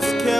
just can't.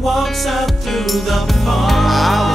walks up through the park.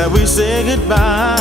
that we say goodbye.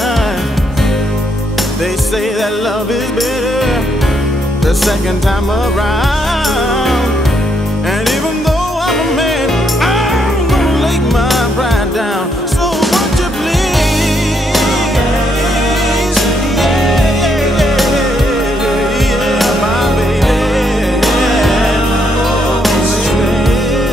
They say that love is better the second time around.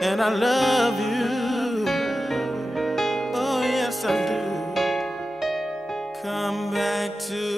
and I love you. Oh, yes, I do. Come back to